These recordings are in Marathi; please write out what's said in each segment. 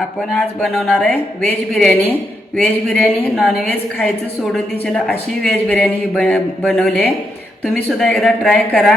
आपण आज बनवणार आहे veg biryani. Veg biryani non veg खायचं सोडून दिशेला अशी व्हेज बिर्याणी ही बन बनवली आहे. तुम्ही सुद्धा एकदा ट्राय करा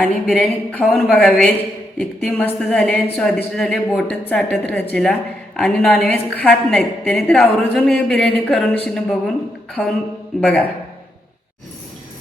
आणि बिर्याणी खाऊन बघा व्हेज. इतकी मस्त झाली आणि स्वादिष्ट झाले बोटच चाटत रचेला आणि नॉनव्हेज खात नाहीत. त्याने तर आवर्जून बिर्याणी करून शिन बघून खाऊन बघा.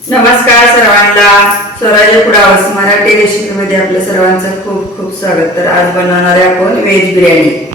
नमस्कार सर्वांना. स्वराज्य पुरावस मराठी रेसिपीमध्ये आपल्या सर्वांचं खूप खूप स्वागत. तर आज बनवणार आहे आपण व्हेज बिर्याणी.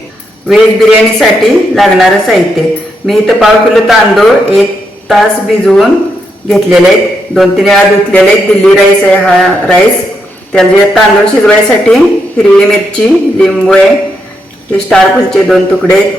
व्हेज बिर्याणीसाठी लागणारं साहित्य. मी इथं पाव किलो तांदूळ एक तास भिजवून घेतलेले आहेत. दोन तीन वेळा धुतलेले आहेत. दिल्ली राईस आहे हा राईस त्याचे तांदूळ शिजवायसाठी हिरवी मिरची लिंबू आहे हे स्टार फुलचे दोन तुकडे आहेत.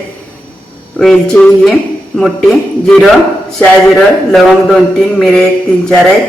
वेलची ही मोठी जिरं शहाजिरं लवंग दोन तीन मिरे एक तीन चार आहेत.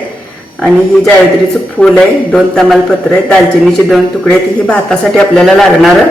आणि ही जावेत्रीचं फूल आहे. दोन तमालपत्र आहे दालचिनीचे दोन तुकडे आहेत. ही भातासाठी आपल्याला लागणारं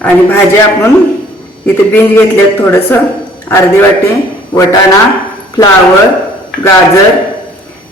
आणि भाज्या आपण इथे बीन्स घेतल्यात थोडंसं. अर्धी वाटी वटाणा फ्लावर गाजर.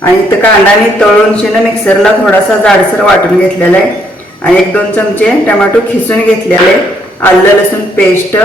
आणि इथं कांदा मी तळून शिनं मिक्सरला थोडासा जाडसर वाटून घेतलेला आहे. आणि एक दोन चमचे टमॅटो खिसून घेतलेले आलं लसूण पेस्ट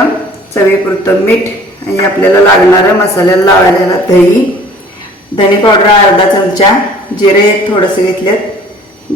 चवीपुरतं मीठ आणि आपल्याला लागणारं मसाल्याला लावायला दही. धने पावडर अर्धा चमचा जिरे थोडंसं घेतलेत.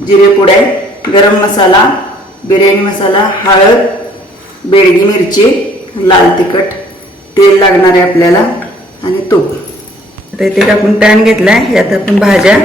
जिरे पुडे गरम मसाला बिर्याणी मसाला हळद बेडगी मिरची लाल तिखट तेल लागणार आहे आपल्याला आणि तूप. आता इथे आपण पॅन घेतलाय यात आपण भाज्या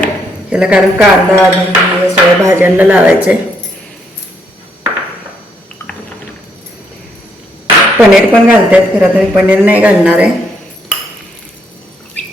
याला कारण कांदा दही सगळ्या भाज्यांना लावायचे पनीर पण घालतात खरं आता मी पनीर नाही घालणार आहे.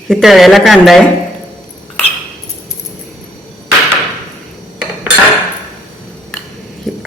हे तळ्याला कांदा आहे.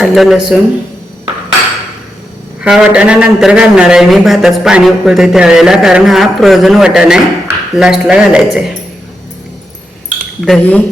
आलं लसूण. हा वाटाणा नंतर घालणार आहे. मी भाताच पाणी उकळते त्यावेळेला कारण हा फ्रोझन वाटाणा आहे. लास्टला घालायचं आहे दही.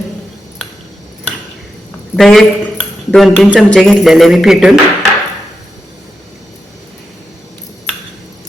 दही एक दोन तीन चमचे घेतलेले मी फेटून.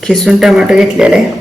खिसून टमाटो घेतलेला. आहे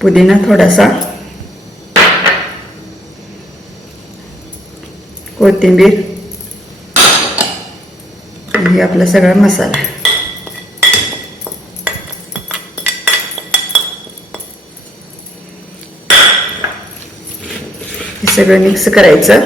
पुदिना थोडासा. कोथिंबीर. हे आपला सगळा मसाला. हे सगळं मिक्स करायचं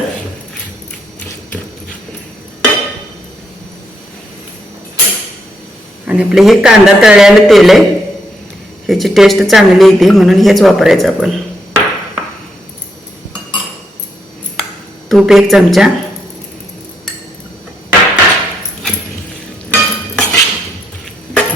आणि आपले हे कांदा तळ्याला तेल आहे ह्याची टेस्ट चांगली येते म्हणून हेच वापरायचं आपण तूप एक चमचा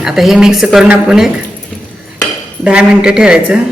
आता हे मिक्स करून आपण एक दहा मिनटं ठेवायचं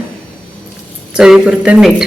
चवीपुरतं मीठ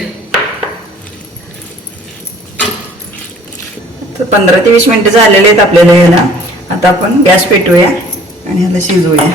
तर पंधरा ते वीस मिनटं झालेले आहेत आपल्याला याला आता आपण गॅस पेटवूया आणि ह्याला शिजवूया.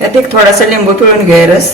यात एक थोडासा लिंबू पिळून घ्या रस.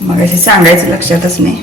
मग असे सांगायचं लक्षातच नाही.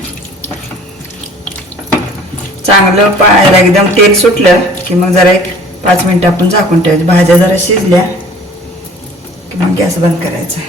चांगलं पाहायला एकदम तेल सुटलं की मग जरा एक पाच मिनिटं आपण झाकून ठेवायचं. भाज्या जरा शिजल्या की मग गॅस बंद करायचा.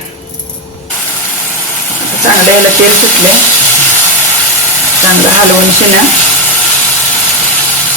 चांगलं याला तेल सुटलं चांगलं हलवून शिना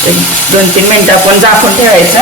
एक दोन तीन मिनटं आपण झाकून ठेवायचं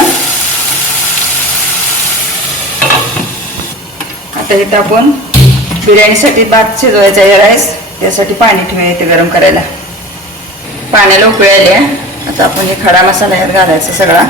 आता इथं आपण बिर्याणीसाठी भात शिजवायचा आहे राईस त्यासाठी पाणी ठेवूया इथे गरम करायला. पाण्याला उकळी आता आपण हे खडा मसाला यात घालायचा सगळा.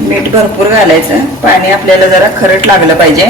मीठ भरपूर घालायचं. पाणी आपल्याला जरा खरट लागलं पाहिजे.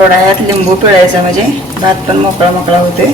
थोडा यात लिंबू पिळायचा म्हणजे भात पण मोकळा मोकळा होते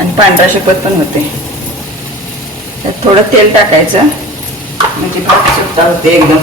आणि पांढरा शिपत पण होते त्यात थोडं तेल टाकायचं. म्हणजे भात सुट्टा होते एकदम.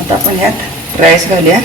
आता आपण यात राईस घालूया.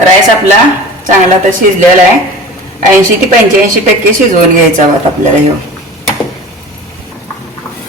राईस आपला चांगला तर शिजलेला आहे. ऐंशी ते पंच्याऐंशी टक्के शिजवून घ्यायचा आहोत आपल्याला हे.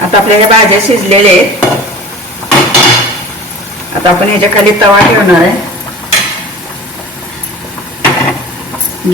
आता आपल्या ह्या भाज्या शिजलेल्या आहेत. आता आपण ह्याच्या खाली तवा ठेवणार आहे.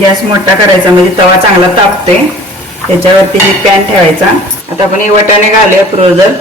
गॅस मोठा करायचा म्हणजे तवा चांगला तापते त्याच्यावरती हे पॅन ठेवायचा. आता आपण हे वटाणे घालूया फ्रोझर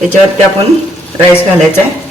त्याच्यावरती आपण राईस घालायचा आहे.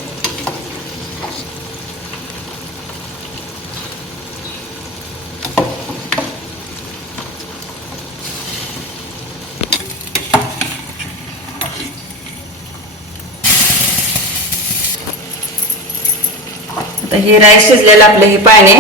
आता हे राईस शिजलेलं आपलं हे पाणी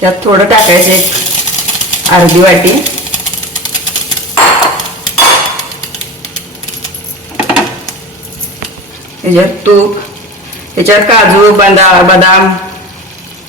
त्यात थोडं टाकायचं एक अर्धी वाटी. त्याच्यात तूप त्याच्यावर काजू बदा बदाम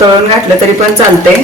तळून घातलं तरी पण चालतंय.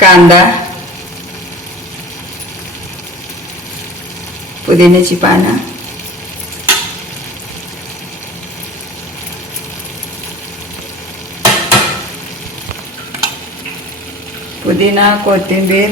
कांदा पुदिन्याची पानं. पुदिना कोथिंबीर.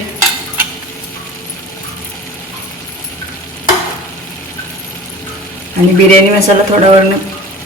आणि बिर्याणी मसाला थोडा वरून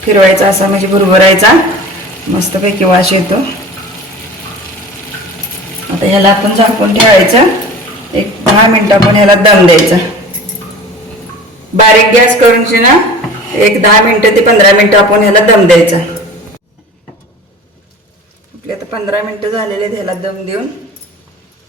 फिरवायचा असा म्हणजे भुरभुरायचा. मस्तपैकी वास येतो. आता ह्याला आपण झाकून ठेवायचं. एक दहा मिनटं आपण ह्याला दम द्यायचा. बारीक गॅस करून ना एक दहा मिनटं ते पंधरा मिनटं आपण ह्याला दम द्यायचा. आपले आता पंधरा मिनटं झालेले आहेत ह्याला दम देऊन.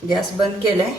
गॅस बंद केलाय.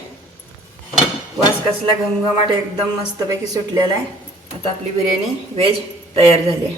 वास कसला घमघमाट एकदम मस्तपैकी सुटलेला आहे. आता आपली बिर्याणी व्हेज तयार झाली आहे.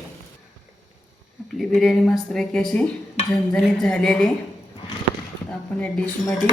आपली बिर्याणी मस्तपैकी अशी झणझणीत झालेली आहे. आपण या डिशमध्ये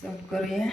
सर्व करूया.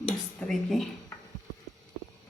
मस्तपैकी.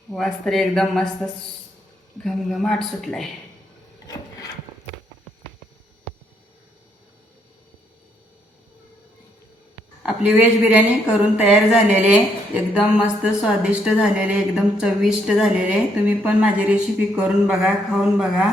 वास तर एकदम मस्त घमघमाट सुटला आहे आपली व्हेज बिर्याणी करून तयार झालेली आहे. एकदम मस्त स्वादिष्ट झालेले एकदम चविष्ट झालेले आहे. तुम्ही पण माझी रेसिपी करून बघा खाऊन बघा.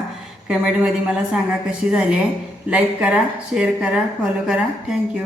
कमेंटमध्ये मला सांगा कशी झाली आहे. लाईक करा शेअर करा फॉलो करा. थँक्यू